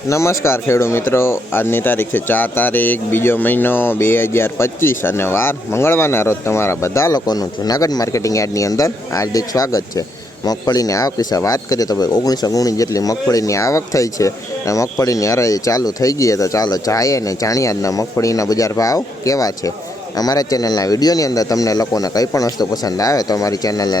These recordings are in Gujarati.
નમસ્કાર ખેડૂત મિત્રો. આજની તારીખ છે ચાર તારીખ, બીજો મહિનો બે હજાર પચીસ અને વાર મંગળવારના રોજ તમારા બધા લોકોનું જુનાગઢ માર્કેટિંગ યાર્ડની અંદર હાર્દિક સ્વાગત છે. મગફળીની આવક વિશે વાત કરીએ તો ભાઈ ઓગણીસો ઓગણીસ જેટલી મગફળીની આવક થઈ છે અને મગફળીની હરાઈ ચાલુ થઈ ગઈ તો ચાલો જાય અને જાણીએ આજના મગફળીના બજાર ભાવ કેવા છે. અમારા ચેનલના વિડીયોની અંદર તમને લોકોને કંઈ પણ વસ્તુ પસંદ આવે તો અમારી ચેનલને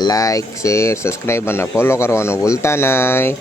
લાઇક શેર, સબસ્ક્રાઈબ અને ફોલો કરવાનું ભૂલતા નહીં.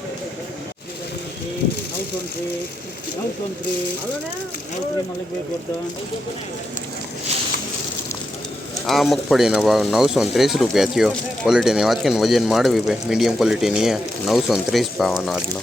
આ મગફળીના ભાવ નવસો ત્રીસ રૂપિયા થયો. ક્વોલિટીની વાત કરીને વજન માળવી ભાઈ. મીડિયમ ક્વોલિટીની એ નવસો ત્રીસ ભાવનો આજનો.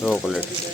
જો ક્વોલિટી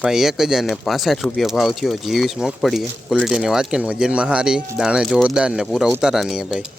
ભાઈ એક હજાર ને પાસઠ રૂપિયા ભાવ થયો જીવીસ મગફળી ક્વોલિટીની વાત કે વજનમાં સારી દાણે જોરદાર ને પૂરા ઉતારાની ભાઈ.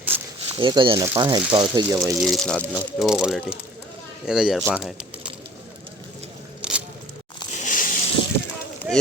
એક હજાર ને પાસઠ ભાવ થઈ ગયો ભાઈ જીવીસનો આજનો. જોવો ક્વોલિટી એક હજાર પાસઠ.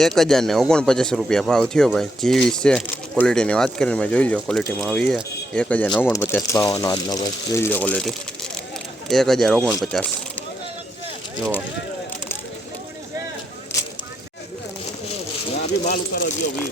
એક હજાર ને ઓગણપચાસ રૂપિયા ભાવ થયો ભાઈ. જીવીસ છે. ક્વોલિટીની વાત કરીને મેં જોઈ લો ક્વોલિટીમાં આવી એક હજાર ને ઓગણપચાસ ભાવનો આજનો ભાઈ. જોઈ લો ક્વોલિટી એક હજાર ઓગણપચાસ. જુઓ.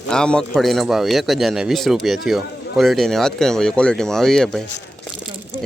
આ મગફળીનો ભાવ એક હજાર ને વીસ રૂપિયા થયો. ક્વોલિટીની વાત કરીએ પછી ક્વોલિટીમાં આવી ભાઈ.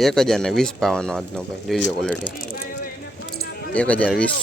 એક હજાર ને વીસ ભાવનો આજનો ભાઈ, જોઈ લો ક્વોલિટી એક હજાર વીસ.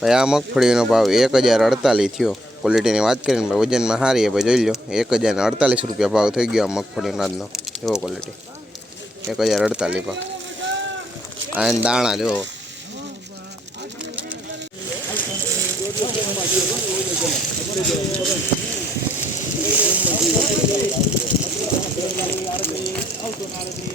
ભાઈ, આ મગફળીનો ભાવ એક હજાર અડતાલીસ થયો. ક્વોલિટીની વાત કરીને ભાઈ, વજનમાં છે, ભાઈ, જોઈ લો. એક હજાર અડતાલીસ રૂપિયા ભાવ થઈ ગયો આ મગફળીનો આજનો. જુઓ ક્વોલિટી એક હજાર અડતાલીસ ભાવ. આ દાણા, જુઓ. આ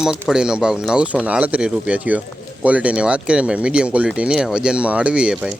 મગફળીનો ભાવ નવસો ને આડત્રીસ રૂપિયા થયો. ક્વોલિટીની વાત કરીએ ભાઈ મીડિયમ ક્વોલિટીની વજનમાં હળવી એ ભાઈ.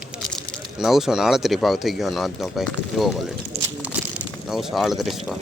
નવસો ને આડત્રીસ ભાવ થઈ ગયો આજનો ભાઈ. જુઓ ક્વોલિટી નવસો આડત્રીસ ભાવ.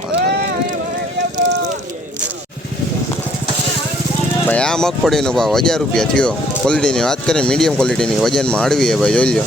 ભાઈ, આ મગફળીનો ભાવ હજાર રૂપિયા થયો. ક્વોલિટીની વાત કરીએ મીડિયમ ક્વોલિટીની વજનમાં હળવી છે ભાઈ, જોઈ લો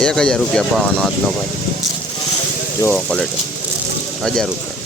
એક હજાર રૂપિયા પાવાનો આજનો ભાઈ. જુઓ ક્વોલિટી હજાર રૂપિયા.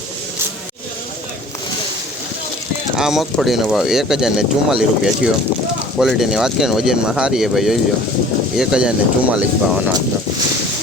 આ મગફળીનો ભાવ એક હજાર ને ચુમ્માલીસ રૂપિયા થયો. ક્વોલિટીની વાત કરીએ વજનમાં સારી છે ભાઈ, જોઈ લો એક હજાર ને ચુમ્માલીસ પાવાનો આજનો.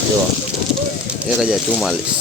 જુઓ એક હજાર ચુમ્માલીસ.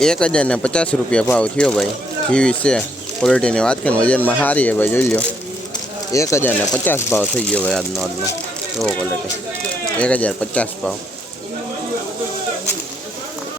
એક હજારને પચાસ રૂપિયા ભાવ થયો ભાઈ. જીવી છે. ક્વોલિટીની વાત કરીને વજનમાં સારી ભાઈ, જોઈ લો એક હજારને પચાસ ભાવ થઈ ગયો ભાઈ આજનો આજનો. જુઓ ક્વોલિટી એક હજાર પચાસ ભાવ.